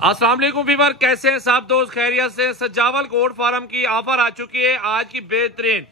السلام علیکم بیور کیسے ہیں؟ صاحب دوست خیریت سے سجاول گوڈ فارم کی آفر آ چکی ہے۔ آج کی بہترین،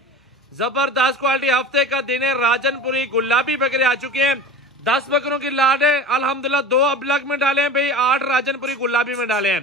زبردست کوالٹی ہفتے کا دن ہے۔ راجن پوری گلابی بکرے آ چکے ہیں۔ دس بکروں کی لاڈ ہے۔ الحمدللہ، دو ابلگ میں ڈالے ہیں۔ بھئی آٹھ راجن پوری گلابی میں ڈالے ہیں۔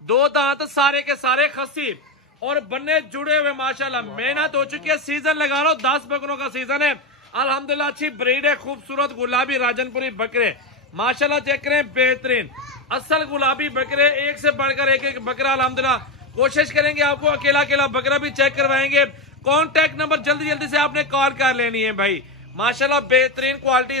دو دانت سارے کے سارے خسی اور بننے جڑے ہوئے، ماشاءاللہ، محنت ہو چکی ہے۔ سیزن لگا لو دس بکروں کا سیزن ہے۔ الحمدللہ، اچھی بریڈ ہے، خوبصورت گلابی راجن پوری بکرے۔ ماشاءاللہ چیک کریں بہترین۔ اصل گلابی بکرے ایک سے بڑھ کر ایک ایک بکرا الحمدللہ۔ کوشش کریں گے آپ کو، اکیلا اکیلا بکرا بھی چیک کروائیں گے۔ کانٹیکٹ نمبر جلدی جلدی سے آپ نے کال کر لینی ہے بھائی۔ ماشاءاللہ بہترین کوالٹی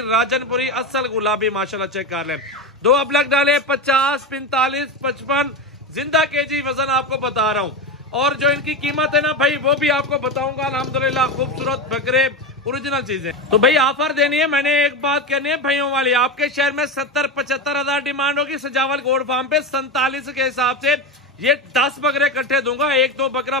راجن پوری اصل گلابی ماشاءاللہ چیک کر لیں۔ دو ابلک ڈالے پچاس، پینتالیس، پچپن۔ زندہ کے جی وزن آپ کو بتا رہا ہوں۔ اور جو ان کی قیمت ہے نا بھائی، وہ بھی آپ کو بتاؤں گا۔ الحمدللہ، خوبصورت بکرے۔ اوریجنل چیزیں۔ تو بھائی آفر دینی ہے، میں نے ایک بات کرنی ہے بھائیوں والی، آپ کے شہر میں ستر پچہتر ہزار ڈیمانڈ ہوگی سجاول گوڈ فارم پہ، سنتالیس کے حساب سے۔ یہ دس بکرے کٹھے دوں گا، ایک دو بکرا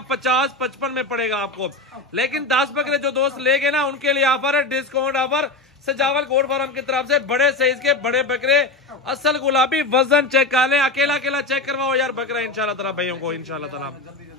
پچاس، پچپن میں پڑے گا آپ کو۔ لیکن دس بکرے جو دوست لے گئے نا، ان کے لیے آفر ہے، discount offer. Sajawal goat farm کی طرف سے بڑے سائز کے بڑے بکرے۔ اصل گلابی وزن چیک کر لیں، اکیلا اکیلا چیک کرواؤ یار بکرا، انشاءاللہ تعالی، بھائیوں کو انشاءاللہ تعالی۔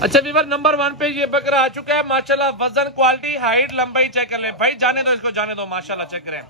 اچھا ویور، نمبر ون پہ یہ بکرا آ چکا ہے۔ ماشاءاللہ، وزن کوالٹی ہائٹ لمبائی چیک کر لیں۔ بھائی، جانے دو اس کو، جانے دو۔ ماشاءاللہ چیک کریں۔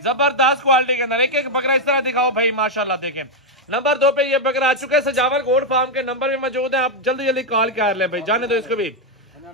زبردست کوالٹی کے اندر ایک ایک بکرا اس طرح دکھاؤ بھائی، ماشاءاللہ، دیکھیں۔ نمبر دو پہ یہ بکرا آ چکا ہے۔ سجاور گوڈ فارم کے نمبر بھی موجود ہیں۔ آپ جلدی جلدی کال کر لیں بھائی، جانے دو اس کو بھی۔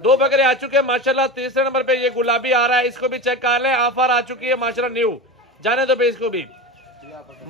دو بکرے آ چکے ہیں۔ ماشاءاللہ، تیسرے نمبر پہ یہ گلابی آ رہا ہے۔ اس کو بھی چیک کر لیں۔ آفر آ چکی ہے، ماشاءاللہ نیو جانے دو بھائی اس کو بھی۔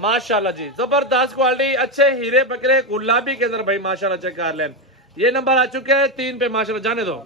ماشاءاللہ جی زبردست کوالٹی اچھے ہیرے بکرے گلابی کے اندر بھائی ماشاءاللہ چیک کر لیں یہ نمبر آ چکے ہیں تین پہ ماشاءاللہ جانے دو۔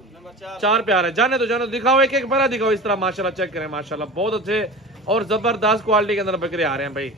چار۔ پہ آ رہا ہے جانے دو جانے دو۔ دکھاؤ ایک ایک بڑا دکھاؤ اس طرح ماشاءاللہ چیک کریں ماشاءاللہ بہت اچھے اور زبردست کوالٹی کے اندر بکرے آ رہے ہیں بھائی۔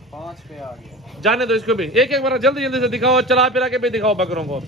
جانے دو اس کو بھی۔ ایک ایک بار جلدی جلدی سے دکھاؤ چلا پھرا کے بھی دکھاؤ بکروں کو۔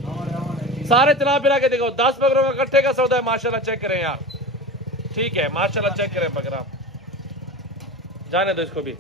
سارے چلا پھرا کے دکھاؤ۔ دس بکروں کا کٹھے کا سودا ہے ماشاءاللہ چیک کریں یار۔ ٹھیک ہے ماشاءاللہ چیک کریں بکرا۔ جانے دو اس کو بھی۔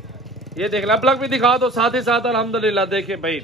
یہ دیکھ لیں پلک بھی دکھا دو ساتھ ہی ساتھ الحمدللہ دیکھیں بھائی۔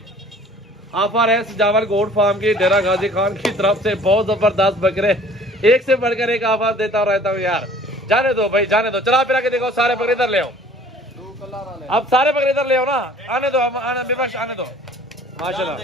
آفر ہے سجاول گوڈ فارم کی ڈیرا غازی خان کی طرف سے بہت زبردست بکرے۔ ایک سے بڑھ کر ایک آفر دیتا رہتا ہوں یار۔ جانے دو بھائی جانے دو۔ چلا پھرا کے دیکھو سارے بکرے ادھر لے آؤ۔ اب سارے بکرے ادھر لے آؤ نا۔ آنے دو آنے دو۔ ماشاءاللہ۔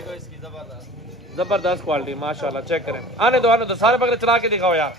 زبردست کوالٹی ماشاءاللہ چیک کریں۔ آنے دو آنے دو سارے بکرے چلا کے دکھاؤ یار۔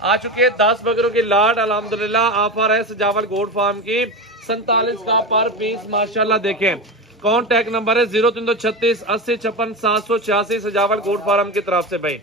آ چکے دس بکروں کی لاڈ الحمدللہ آفر ہے سجاول گوڈ فارم کی۔ سنتالیس کا پر پیس، ماشاءاللہ دیکھیں۔ کانٹیکٹ نمبر ہے زیرو تین سو چھتیس، اسی چھپن، سات سو چھیاسی، سجاول گوڈ فارم کی طرف سے بھائی۔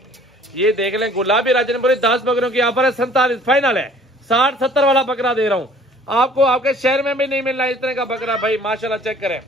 یہ دیکھ لیں، گلابی راجن پوری دس بکروں کی۔ آفر ہے سنتالیس، فائنل ہے۔ ساٹھ، ستر والا بکرا دے رہا ہوں۔ آپ کو آپ کے شہر میں بھی نہیں مل رہا اس طرح کا بکرا۔ بھائی، ماشاءاللہ چیک کریں۔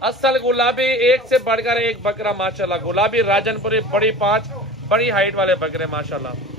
اصل گلابی ایک سے بڑھ کر ایک بکرا، ماشاءاللہ۔ گلابی راجن پوری بڑی پانچ، بڑی ہائٹ والے بکرے، ماشاءاللہ۔